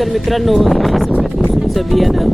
नमस्कार मित्रांनो हे सफेद मुसळीचं बियाणं.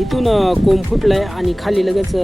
इथून कोंब फुटलं आहे आणि खाली लगेच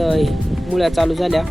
मुळ्या चालू झाल्या.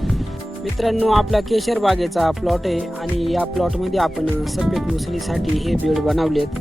मित्रांनो आपला केशर बागेचा प्लॉट आहे आणि या प्लॉटमध्ये आपण सफेद मुसळीसाठी हे बेड बनवलेत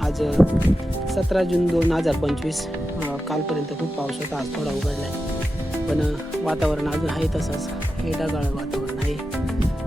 आज सतरा जून दोन हजार पंचवीस. कालपर्यंत खूप पाऊस होता आज थोडा उघडला आहे पण वातावरण अजून आहे तसंच. हे ढगाळ वातावरण आहे.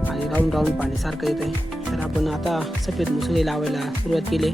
आणि राऊंड राऊंड पाणी सारखं येतं आहे तर आपण आता सफेद मुसळी लावायला सुरुवात केली.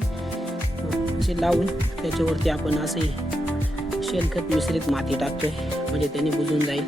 असे लावून त्याच्यावरती आपण असे शेणखत मिश्रित माती टाकतोय. म्हणजे त्याने बुजून जाईल.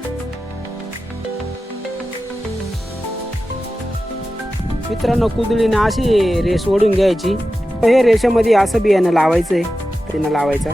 मित्रांनो कुदळीनं अशी रेस ओढून घ्यायची. हे रेषामध्ये असं बियाणं लावायचं आहे त्यांना लावायचा.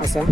असा.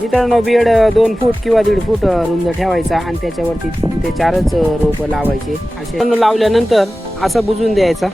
मित्रांनो बेड दोन फूट किंवा दीड फूट रुंद ठेवायचा आणि त्याच्यावरती ते चारच रोप लावायचे. असे. लावल्यानंतर असं बुजून द्यायचा.